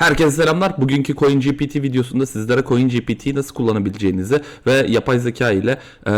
Herkese selamlar. Bugünkü CoinGPT videosunda sizlere CoinGPT'yi nasıl kullanabileceğinizi ve yapay zeka ile e,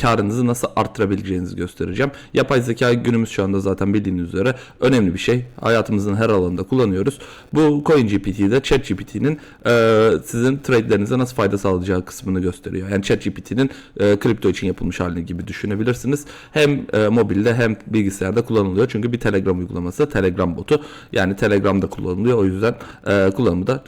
karınızı nasıl arttırabileceğinizi göstereceğim. Yapay zeka günümüz şu anda zaten bildiğiniz üzere önemli bir şey. Hayatımızın her alanında kullanıyoruz. Bu CoinGPT'de ChatGPT'nin e, sizin trade'lerinize nasıl fayda sağlayacağı kısmını gösteriyor. Yani ChatGPT'nin e, kripto için yapılmış halini gibi düşünebilirsiniz. Hem e, mobilde hem bilgisayarda kullanılıyor. Çünkü bir Telegram uygulaması, Telegram botu. Yani Telegram'da kullanılıyor. O yüzden e, kullanımı da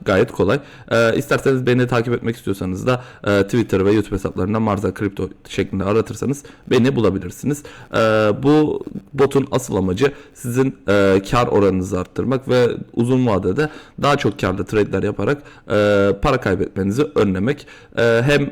gayet kolay. E, isterseniz beni takip etmek istiyorsanız da e, Twitter ve YouTube hesaplarından Marza Kripto şeklinde aratırsanız beni bulabilirsiniz. E, bu botun asıl amacı sizin e, kar oranınızı arttırmak ve uzun vadede daha çok karlı trade'ler yaparak e, para kaybetmenizi önlemek. E, hem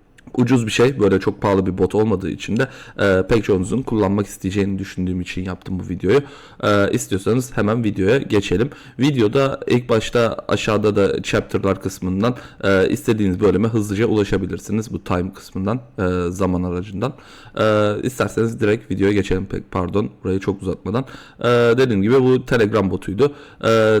ucuz bir şey. Böyle çok pahalı bir bot olmadığı için de e, pek çoğunuzun kullanmak isteyeceğini düşündüğüm için yaptım bu videoyu. E, istiyorsanız hemen videoya geçelim. Videoda ilk başta aşağıda da chapter'lar kısmından e, istediğiniz bölüme hızlıca ulaşabilirsiniz. Bu time kısmından, e, zaman aracından. E, isterseniz direkt videoya geçelim. Pardon, burayı çok uzatmadan. E, dediğim gibi bu Telegram botuydu. E,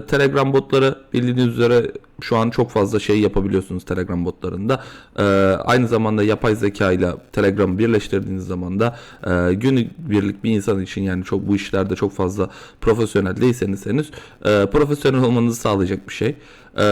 Telegram botları bildiğiniz üzere şu an çok fazla şey yapabiliyorsunuz Telegram botlarında. Ee, aynı zamanda yapay zeka ile Telegram'ı birleştirdiğiniz zaman da e, gün birlik bir insan için yani çok bu işlerde çok fazla profesyonel değilseniz henüz e, profesyonel olmanızı sağlayacak bir şey. E,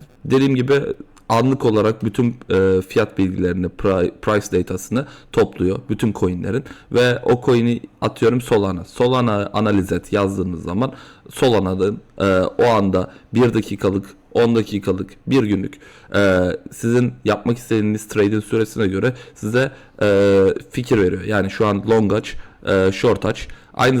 dediğim gibi anlık olarak bütün e, fiyat bilgilerini, pri- price datasını topluyor bütün coinlerin ve o coin'i atıyorum Solana. Solana analiz et yazdığınız zaman Solana'nın e, o anda 1 dakikalık 10 dakikalık, 1 günlük e, sizin yapmak istediğiniz trade'in süresine göre size e, fikir veriyor. Yani şu an long aç, e, short aç. Aynı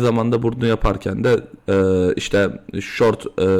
zamanda bunu yaparken de e, işte short, e,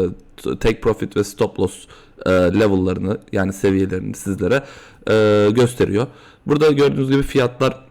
take profit ve stop loss e, level'larını yani seviyelerini sizlere e, gösteriyor. Burada gördüğünüz gibi fiyatlar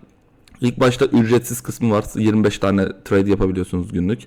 İlk başta ücretsiz kısmı var. 25 tane trade yapabiliyorsunuz günlük.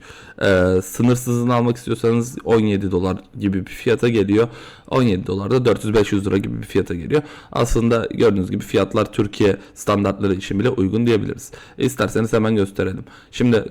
Ee, sınırsızını almak istiyorsanız 17 dolar gibi bir fiyata geliyor. 17 dolar da 400-500 lira gibi bir fiyata geliyor. Aslında gördüğünüz gibi fiyatlar Türkiye standartları için bile uygun diyebiliriz. E, isterseniz hemen gösterelim. Şimdi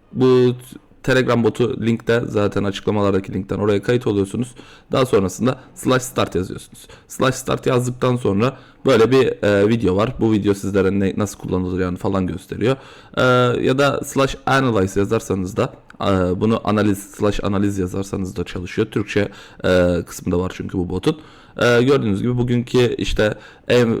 bu Telegram botu linkte zaten açıklamalardaki linkten oraya kayıt oluyorsunuz. Daha sonrasında slash start yazıyorsunuz. Slash start yazdıktan sonra böyle bir e, video var. Bu video sizlere ne, nasıl kullanılacağını falan gösteriyor. E, ya da slash analyze yazarsanız da e, bunu analiz slash analiz yazarsanız da çalışıyor. Türkçe e, kısmında var çünkü bu botun. Ee, gördüğünüz gibi bugünkü işte en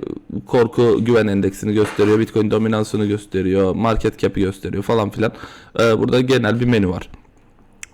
korku güven endeksini gösteriyor. Bitcoin dominansını gösteriyor. Market cap'i gösteriyor falan filan. Ee, burada genel bir menü var.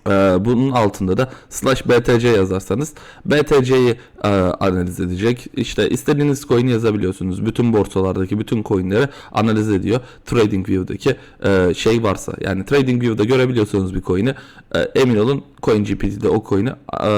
Ee, bunun altında da slash btc yazarsanız BTC'yi e, analiz edecek. İşte istediğiniz coin'i yazabiliyorsunuz. Bütün borsalardaki bütün coin'leri analiz ediyor. TradingView'daki e, şey varsa yani TradingView'da görebiliyorsanız bir coin'i e, emin olun CoinGPT'de o coin'i e,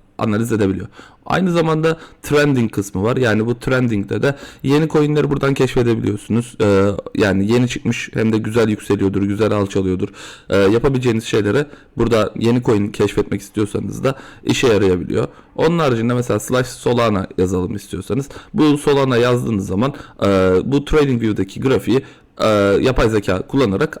analiz edebiliyor. Aynı zamanda trending kısmı var. Yani bu trending'de de yeni coin'leri buradan keşfedebiliyorsunuz. Ee, yani yeni çıkmış hem de güzel yükseliyordur, güzel alçalıyordur. Ee, yapabileceğiniz şeyleri burada yeni coin keşfetmek istiyorsanız da işe yarayabiliyor. Onun haricinde mesela slash Solana yazalım istiyorsanız bu Solana yazdığınız zaman e, bu TradingView'daki grafiği e, yapay zeka kullanarak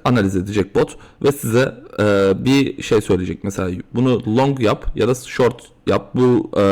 analiz edecek bot ve size e, bir şey söyleyecek. Mesela bunu long yap ya da short yap bu e,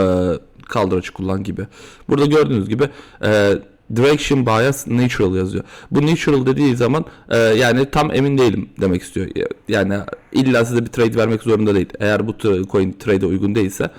kaldıraçı kullan gibi. Burada gördüğünüz gibi e, direction bias natural yazıyor. Bu natural dediği zaman e, yani tam emin değilim demek istiyor. Yani illa size bir trade vermek zorunda değil. Eğer bu coin trade'e uygun değilse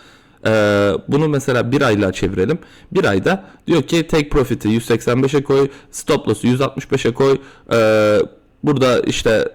ee, bunu mesela bir aylığa çevirelim. Bir ayda diyor ki take profit'i 185'e koy, stop loss'u 165'e koy. Ee, burada işte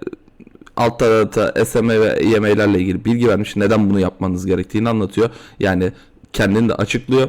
alt tarafta SMA ve EMA'lerle ilgili bilgi vermiş. Neden bunu yapmanız gerektiğini anlatıyor. Yani kendini de açıklıyor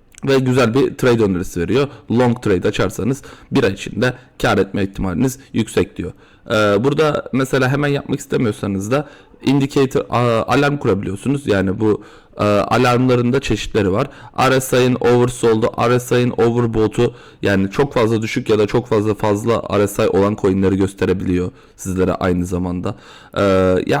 ve güzel bir trade önerisi veriyor. Long trade açarsanız bir ay içinde kar etme ihtimaliniz yüksek diyor. Ee, burada mesela hemen yapmak istemiyorsanız da indicator alarm kurabiliyorsunuz. Yani bu e, alarmların da çeşitleri var. RSI'nin oversold'u, RSI'nin overbought'u yani çok fazla düşük ya da çok fazla fazla RSI olan coinleri gösterebiliyor sizlere aynı zamanda. Ee, ya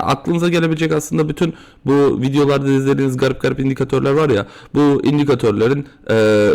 aklınıza gelebilecek aslında bütün bu videolarda izlediğiniz garip garip indikatörler var ya bu indikatörlerin e,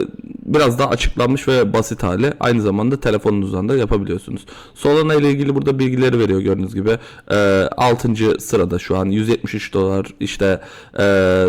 biraz daha açıklanmış ve basit hali aynı zamanda telefonunuzdan da yapabiliyorsunuz. Solana ile ilgili burada bilgileri veriyor gördüğünüz gibi. E, 6. sırada şu an 173 dolar işte e,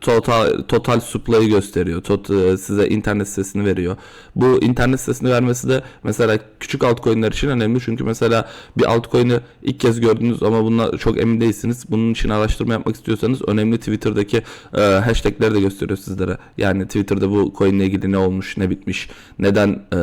total total supply'ı gösteriyor. Tot, e, size internet sitesini veriyor. Bu internet sitesini vermesi de mesela küçük altcoin'ler için önemli. Çünkü mesela bir altcoin'i ilk kez gördünüz ama bununla çok emin değilsiniz. Bunun için araştırma yapmak istiyorsanız önemli Twitter'daki e, hashtag'leri de gösteriyor sizlere. Yani Twitter'da bu coin'le ilgili ne olmuş, ne bitmiş, neden e,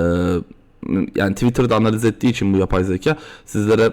yani Twitter'da analiz ettiği için bu yapay zeka sizlere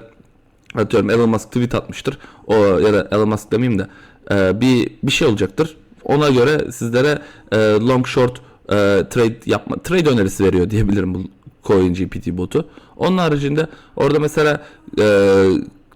atıyorum Elon Musk tweet atmıştır. O ya da Elon Musk demeyeyim de e, bir bir şey olacaktır. Ona göre sizlere e, long short e, trade yapma trade önerisi veriyor diyebilirim bu Coin GPT botu. Onun haricinde orada mesela e,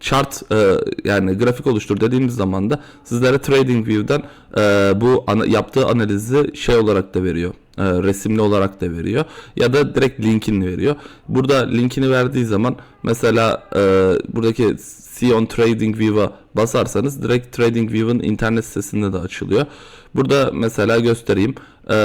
chart e, yani grafik oluştur dediğimiz zaman da sizlere TradingView'dan e, bu ana- yaptığı analizi şey olarak da veriyor. E, resimli olarak da veriyor ya da direkt linkini veriyor. Burada linkini verdiği zaman mesela e, buradaki See on TradingView'a basarsanız direkt TradingView'ın internet sitesinde de açılıyor. Burada mesela göstereyim. E,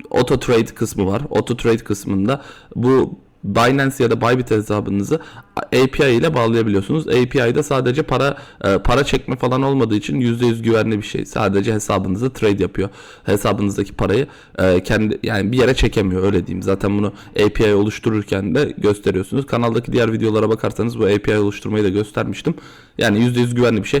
Auto Trade kısmı var. Auto Trade kısmında bu Binance ya da Bybit hesabınızı API ile bağlayabiliyorsunuz. API'de sadece para e, para çekme falan olmadığı için %100 güvenli bir şey. Sadece hesabınızı trade yapıyor. Hesabınızdaki parayı e, kendi yani bir yere çekemiyor öyle diyeyim. Zaten bunu API oluştururken de gösteriyorsunuz. Kanaldaki diğer videolara bakarsanız bu API oluşturmayı da göstermiştim. Yani %100 güvenli bir şey.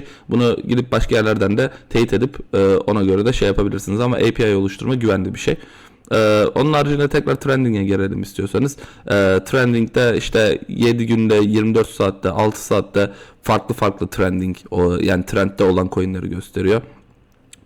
Bunu gidip başka yerlerden de teyit edip e, ona göre de şey yapabilirsiniz ama API oluşturma güvenli bir şey. Ee, onun haricinde tekrar trending'e gelelim istiyorsanız. Ee, trending'de işte 7 günde, 24 saatte, 6 saatte farklı farklı trending o yani trendde olan coinleri gösteriyor.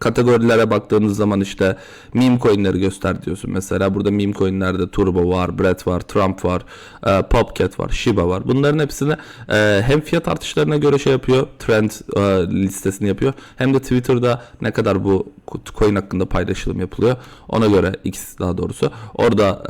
Kategorilere baktığınız zaman işte meme coinleri göster diyorsun. Mesela burada meme coinlerde Turbo var, Bread var, Trump var, e, Popcat var, Shiba var. Bunların hepsini e, hem fiyat artışlarına göre şey yapıyor, trend e, listesini yapıyor. Hem de Twitter'da ne kadar bu coin hakkında paylaşılım yapılıyor. Ona göre X daha doğrusu orada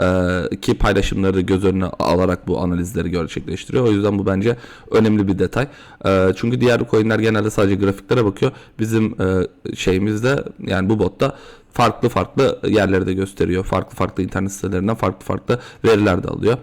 e, paylaşımları göz önüne alarak bu analizleri gerçekleştiriyor. O yüzden bu bence önemli bir detay. E, çünkü diğer coinler genelde sadece grafiklere bakıyor. Bizim e, şeyimizde yani bu botta farklı farklı yerleri de gösteriyor. Farklı farklı internet sitelerinden farklı farklı veriler de alıyor.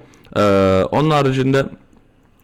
Onun haricinde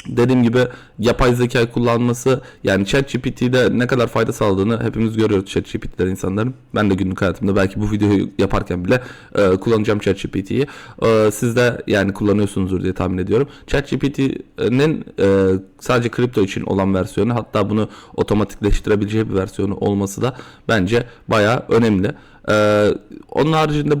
dediğim gibi yapay zeka kullanması yani ChatGPT'de ne kadar fayda sağladığını hepimiz görüyoruz ChatGPT'ler insanların. Ben de günlük hayatımda belki bu videoyu yaparken bile e, kullanacağım ChatGPT'yi. E, siz de yani kullanıyorsunuzdur diye tahmin ediyorum. ChatGPT'nin e, sadece kripto için olan versiyonu hatta bunu otomatikleştirebileceği bir versiyonu olması da bence bayağı önemli. Ee, onun haricinde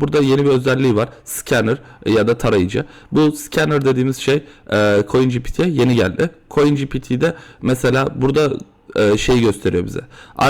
burada yeni bir özelliği var. Scanner ya da tarayıcı. Bu scanner dediğimiz şey e, CoinGPT'ye yeni geldi. CoinGPT'de mesela burada şey gösteriyor bize.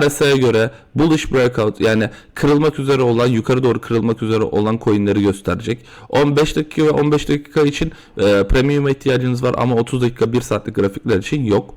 RSI'ye göre bullish breakout yani kırılmak üzere olan yukarı doğru kırılmak üzere olan coinleri gösterecek. 15 dakika ve 15 dakika için e, premium ihtiyacınız var ama 30 dakika 1 saatlik grafikler için yok.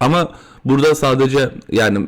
Ama burada sadece yani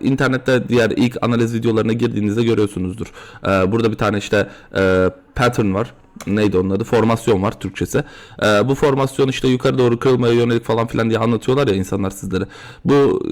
internette diğer ilk analiz videolarına girdiğinizde görüyorsunuzdur. E, Burada bir tane işte e, pattern var. Neydi onun adı? Formasyon var Türkçesi. E, bu formasyon işte yukarı doğru kırılmaya yönelik falan filan diye anlatıyorlar ya insanlar sizlere. Bu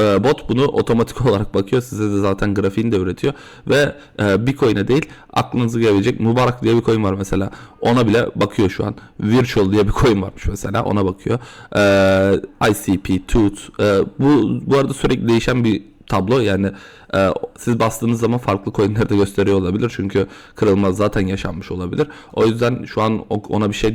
e, bot bunu otomatik olarak bakıyor. Size de zaten grafiğini de üretiyor. Ve e, bir coin'e değil aklınıza gelebilecek Mübarek diye bir coin var mesela. Ona bile bakıyor şu an. Virtual diye bir coin varmış mesela. Ona bakıyor. E, ICP, Tooth. E, bu bu arada sürekli değişen bir tablo yani e, siz bastığınız zaman farklı coinleri de gösteriyor olabilir çünkü kırılma zaten yaşanmış olabilir. O yüzden şu an ona bir şey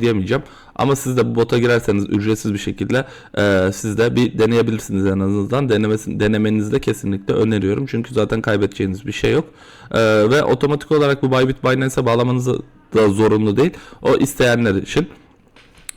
diyemeyeceğim. Ama siz de bu bota girerseniz ücretsiz bir şekilde e, siz de bir deneyebilirsiniz en azından. Denemesi, denemenizi de kesinlikle öneriyorum. Çünkü zaten kaybedeceğiniz bir şey yok. E, ve otomatik olarak bu Bybit Binance'e bağlamanız da zorunlu değil. O isteyenler için.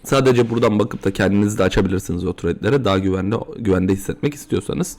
Sadece buradan bakıp da kendiniz de açabilirsiniz o trade'lere daha güvende güvende hissetmek istiyorsanız.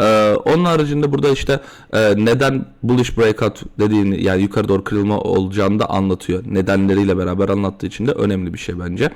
Ee, onun haricinde burada işte e, neden bullish breakout dediğini yani yukarı doğru kırılma olacağını da anlatıyor. Nedenleriyle beraber anlattığı için de önemli bir şey bence.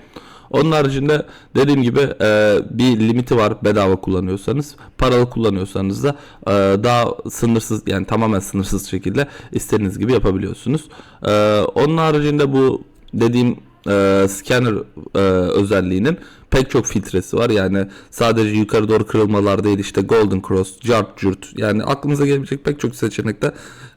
Onun haricinde dediğim gibi e, bir limiti var bedava kullanıyorsanız. Paralı kullanıyorsanız da e, daha sınırsız yani tamamen sınırsız şekilde istediğiniz gibi yapabiliyorsunuz. E, onun haricinde bu dediğim e, scanner e, özelliğinin pek çok filtresi var. Yani sadece yukarı doğru kırılmalar değil işte golden cross, jart jurt yani aklınıza gelebilecek pek çok seçenekte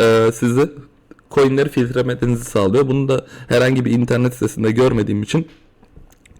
e, sizi coinleri filtrelemenizi sağlıyor. Bunu da herhangi bir internet sitesinde görmediğim için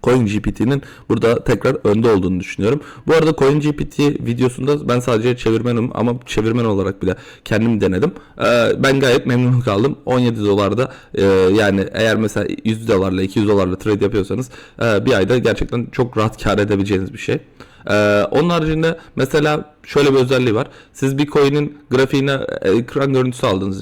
CoinGPT'nin burada tekrar önde olduğunu düşünüyorum. Bu arada CoinGPT videosunda ben sadece çevirmenim ama çevirmen olarak bile kendim denedim. Ee, ben gayet memnun kaldım. 17 dolarda e, yani eğer mesela 100 dolarla 200 dolarla trade yapıyorsanız e, bir ayda gerçekten çok rahat kar edebileceğiniz bir şey. Ee, onun haricinde mesela şöyle bir özelliği var. Siz bir coin'in grafiğine e, ekran görüntüsü aldınız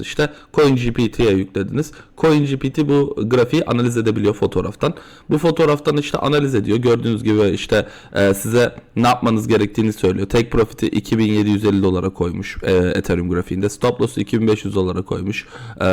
işte. CoinGPT'ye yüklediniz. CoinGPT bu grafiği analiz edebiliyor fotoğraftan. Bu fotoğraftan işte analiz ediyor. Gördüğünüz gibi işte e, size ne yapmanız gerektiğini söylüyor. Take profit'i 2750 dolara koymuş e, Ethereum grafiğinde. Stop loss'u 2500 dolara koymuş. E,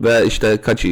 ve işte kaç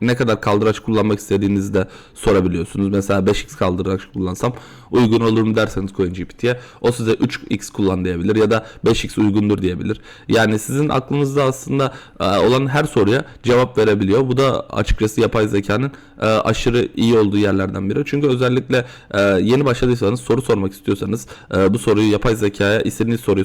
ne kadar kaldıraç kullanmak istediğinizi de sorabiliyorsunuz. Mesela 5x kaldıraç kullansam uygun olur mu derseniz CoinGPT'ye o size 3x kullan diyebilir ya da 5x uygundur diyebilir. Yani sizin aklınızda aslında e, olan her soruya cevap verebiliyor. Bu da açıkçası yapay zekanın e, aşırı iyi olduğu yerlerden biri. Çünkü özellikle e, yeni başladıysanız soru sormak istiyorsanız bu soruyu yapay zekaya istediğiniz soruyu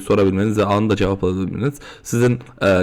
sorabilmeniz ve anında cevap alabilmeniz sizin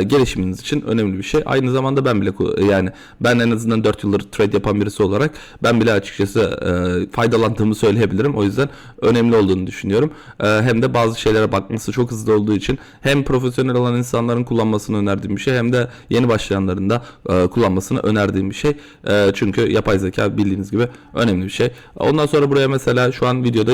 gelişiminiz için önemli bir şey. Aynı zamanda ben bile ku- yani ben en azından 4 yıldır trade yapan birisi olarak ben bile açıkçası e, faydalandığımı söyleyebilirim. O yüzden önemli olduğunu düşünüyorum. E, hem de bazı şeylere bakması çok hızlı olduğu için hem profesyonel olan insanların kullanmasını önerdiğim bir şey hem de yeni başlayanların da e, kullanmasını önerdiğim bir şey. E, çünkü yapay zeka bildiğiniz gibi önemli bir şey. Ondan sonra buraya mesela şu an videoda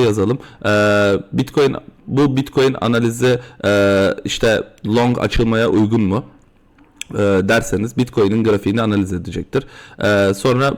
yazalım. E, Bitcoin bu Bitcoin analizi e, işte long açılmaya uygun mu? E, derseniz Bitcoin'in grafiğini analiz edecektir. E, sonra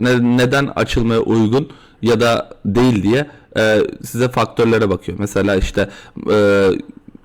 ne- neden açılmaya uygun ya da değil diye e, size faktörlere bakıyor. Mesela işte e,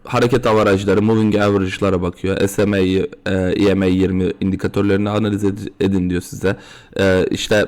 hareket avarajları, moving average'lara bakıyor. SMA'yı, e, EMA 20 indikatörlerini analiz ed- edin diyor size. E, işte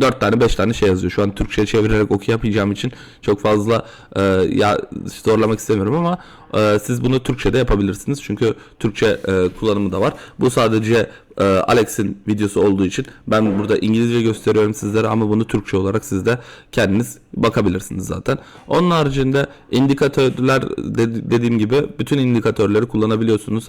4 tane 5 tane şey yazıyor. Şu an Türkçe'ye çevirerek okuyamayacağım için çok fazla e, ya zorlamak istemiyorum ama e, siz bunu Türkçe'de yapabilirsiniz. Çünkü Türkçe e, kullanımı da var. Bu sadece e, Alex'in videosu olduğu için ben burada İngilizce gösteriyorum sizlere ama bunu Türkçe olarak siz de kendiniz bakabilirsiniz zaten. Onun haricinde indikatörler de- dediğim gibi bütün indikatörleri kullanabiliyorsunuz.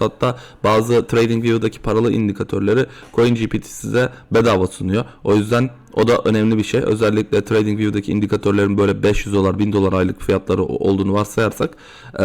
Hatta bazı TradingView'daki paralı indikatörleri CoinGPT size bedava sunuyor. O yüzden o da önemli bir şey. Özellikle TradingView'daki indikatörlerin böyle 500 dolar, 1000 dolar aylık fiyatları olduğunu varsayarsak e,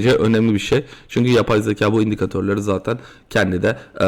bence önemli bir şey. Çünkü yapay zeka bu indikatörleri zaten kendi de e,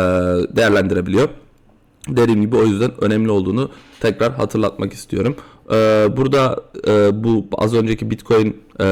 değerlendirebiliyor. Dediğim gibi o yüzden önemli olduğunu tekrar hatırlatmak istiyorum. Ee, burada e, bu az önceki Bitcoin e,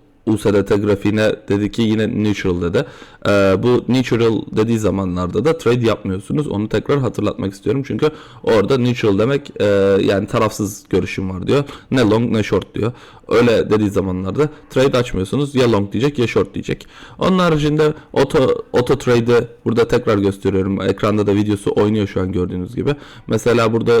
USDT grafiğine dedi ki yine neutral dedi. Ee, bu neutral dediği zamanlarda da trade yapmıyorsunuz. Onu tekrar hatırlatmak istiyorum. Çünkü orada neutral demek e, yani tarafsız görüşüm var diyor. Ne long ne short diyor. Öyle dediği zamanlarda trade açmıyorsunuz. Ya long diyecek ya short diyecek. Onun haricinde auto, auto trade'i burada tekrar gösteriyorum. Ekranda da videosu oynuyor şu an gördüğünüz gibi. Mesela burada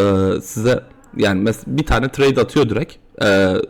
e, size yani bir tane trade atıyor direkt. E, e,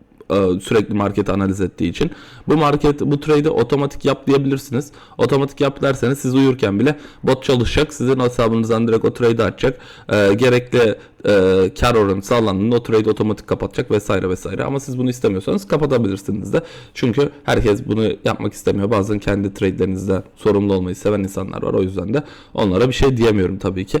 sürekli marketi analiz ettiği için. Bu market bu trade'i otomatik yap diyebilirsiniz. Otomatik yap derseniz siz uyurken bile bot çalışacak. Sizin hesabınızdan direkt o trade'i açacak. E, gerekli e, kar oranı sağlandığında o trade otomatik kapatacak vesaire vesaire. Ama siz bunu istemiyorsanız kapatabilirsiniz de. Çünkü herkes bunu yapmak istemiyor. Bazen kendi trade'lerinizde sorumlu olmayı seven insanlar var. O yüzden de onlara bir şey diyemiyorum tabii ki.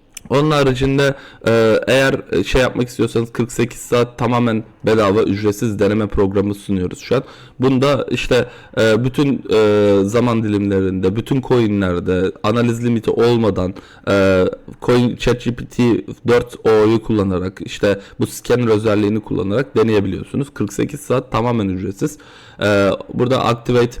Onun haricinde e, eğer şey yapmak istiyorsanız 48 saat tamamen bedava ücretsiz deneme programı sunuyoruz şu an. Bunda işte e, bütün e, zaman dilimlerinde, bütün coinlerde analiz limiti olmadan e, coin ChatGPT 4o'yu kullanarak işte bu scanner özelliğini kullanarak deneyebiliyorsunuz. 48 saat tamamen ücretsiz. E, burada activate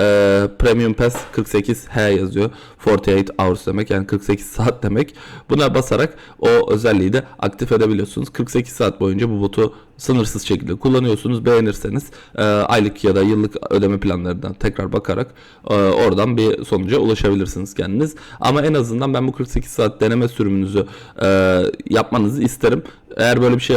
ee, Premium Pass 48H yazıyor. 48 hours demek yani 48 saat demek. Buna basarak o özelliği de aktif edebiliyorsunuz. 48 saat boyunca bu botu sınırsız şekilde kullanıyorsunuz. Beğenirseniz e, aylık ya da yıllık ödeme planlarından tekrar bakarak e, oradan bir sonuca ulaşabilirsiniz kendiniz. Ama en azından ben bu 48 saat deneme sürümünüzü e, yapmanızı isterim. Eğer böyle bir şey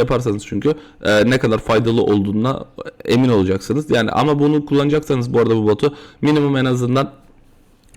yaparsanız çünkü e, ne kadar faydalı olduğuna emin olacaksınız. Yani ama bunu kullanacaksanız bu arada bu botu minimum en azından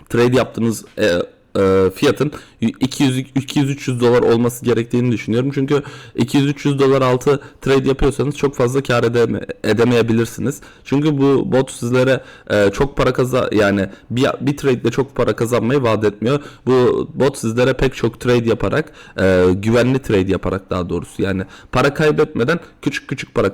trade yaptığınız e, e, fiyatın 200 200-300 dolar olması gerektiğini düşünüyorum. Çünkü 200-300 dolar altı trade yapıyorsanız çok fazla kar edeme, edemeyebilirsiniz. Çünkü bu bot sizlere e, çok para kaza yani bir, bir trade'de çok para kazanmayı vaat etmiyor. Bu bot sizlere pek çok trade yaparak e, güvenli trade yaparak daha doğrusu yani para kaybetmeden küçük küçük para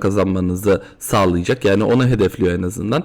kazanmanızı sağlayacak. Yani onu hedefliyor en azından.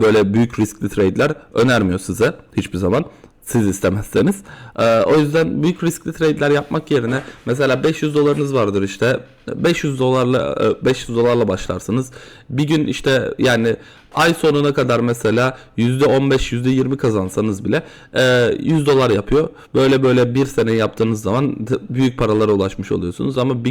Böyle büyük riskli trade'ler önermiyor size hiçbir zaman siz istemezseniz. Ee, o yüzden büyük riskli trade'ler yapmak yerine mesela 500 dolarınız vardır işte 500 dolarla e, 500 dolarla başlarsınız. Bir gün işte yani ay sonuna kadar mesela %15 %20 kazansanız bile e, 100 dolar yapıyor. Böyle böyle bir sene yaptığınız zaman büyük paralara ulaşmış oluyorsunuz ama bir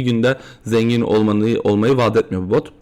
günde zengin olmayı olmayı vaat etmiyor bu bot.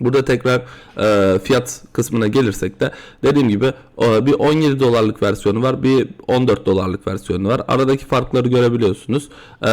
Burada tekrar e, fiyat kısmına gelirsek de dediğim gibi e, bir 17 dolarlık versiyonu var bir 14 dolarlık versiyonu var. Aradaki farkları görebiliyorsunuz. E,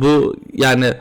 bu yani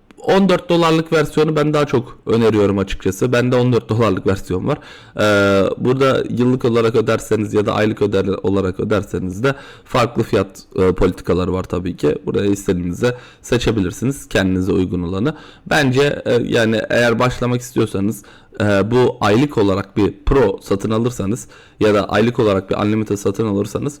14 dolarlık versiyonu ben daha çok öneriyorum açıkçası. Bende 14 dolarlık versiyon var. Ee, burada yıllık olarak öderseniz ya da aylık öder olarak öderseniz de farklı fiyat e, politikaları var tabii ki. Buraya istediğinizi seçebilirsiniz kendinize uygun olanı. Bence e, yani eğer başlamak istiyorsanız e, bu aylık olarak bir pro satın alırsanız ya da aylık olarak bir unlimited satın alırsanız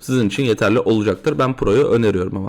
sizin için yeterli olacaktır. Ben pro'yu öneriyorum ama.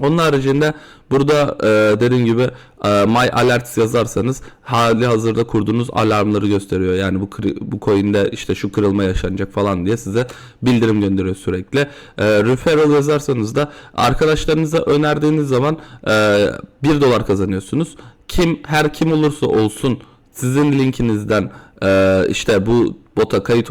Onun haricinde burada e, dediğim gibi e, My Alerts yazarsanız hali hazırda kurduğunuz alarmları gösteriyor. Yani bu bu coin'de işte şu kırılma yaşanacak falan diye size bildirim gönderiyor sürekli. E, referral yazarsanız da arkadaşlarınıza önerdiğiniz zaman e, 1 dolar kazanıyorsunuz. Kim her kim olursa olsun sizin linkinizden e, işte bu bota kayıt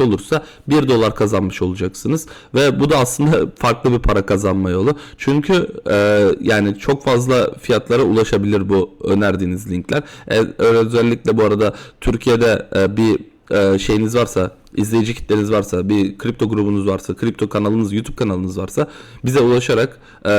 olursa 1 dolar kazanmış olacaksınız ve bu da aslında farklı bir para kazanma yolu. Çünkü e, yani çok fazla fiyatlara ulaşabilir bu önerdiğiniz linkler. E, özellikle bu arada Türkiye'de e, bir e, şeyiniz varsa izleyici kitleniz varsa, bir kripto grubunuz varsa, kripto kanalınız, YouTube kanalınız varsa bize ulaşarak e,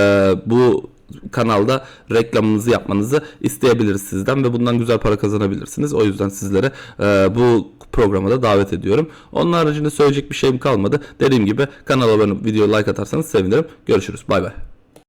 bu kanalda reklamınızı yapmanızı isteyebiliriz sizden ve bundan güzel para kazanabilirsiniz. O yüzden sizlere e, bu programa da davet ediyorum. Onun haricinde söyleyecek bir şeyim kalmadı. Dediğim gibi kanala abone videoya like atarsanız sevinirim. Görüşürüz. Bay bay.